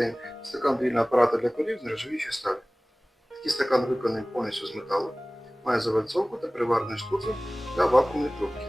день стакан двійного апарата для корів з нержавіючої сталі. Такий стакан виконаний повністю з металу, має завальцовку та приварений штуцер для вакуумної трубки.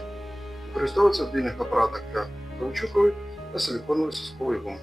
Використовується в двійних апаратах для каучукової та силіконової соскової гуми.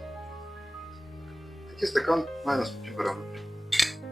Такий стакан має наступні параметри.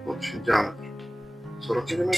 Внутрішній діаметр 40 мм,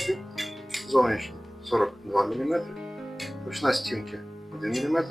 зовнішній 42 мм, точна стінки 1 мм,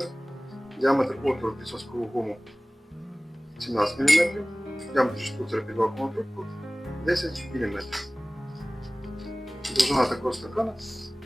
діаметр отвору під соскову гуму 17 мм, діаметр штуцера під вакуумну трубку 10 мм. Довжина такого стакана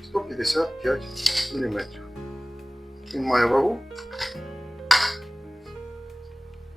155 мм. Він має вагу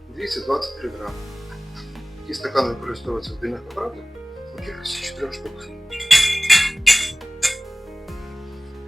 223 грами. Такі стакани використовуються в динних апаратах у кількості 4 штук.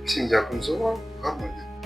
Всім дякую за увагу. Гарного дня.